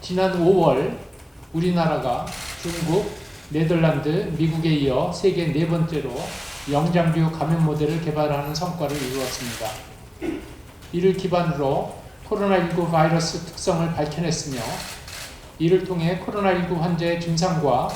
지난 5월 우리나라가 중국, 네덜란드, 미국에 이어 세계 네 번째로 영장류 감염 모델을 개발하는 성과를 이루었습니다. 이를 기반으로 코로나19 바이러스 특성을 밝혀냈으며 이를 통해 코로나19 환자의 증상과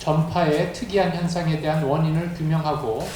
전파의 특이한 현상에 대한 원인을 규명하고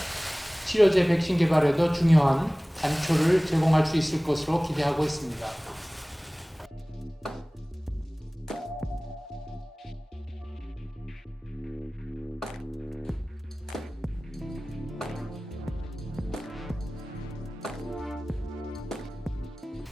치료제 백신 개발에도 중요한 단초를 제공할 수 있을 것으로 기대하고 있습니다.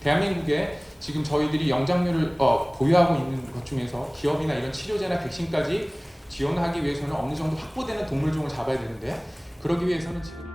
대한민국에 지금 저희들이 영장류를 어, 보유하고 있는 것 중에서 기업이나 이런 치료제나 백신까지 지원하기 위해서는 어느 정도 확보되는 동물종을 잡아야 되는데 그러기 위해서는 지금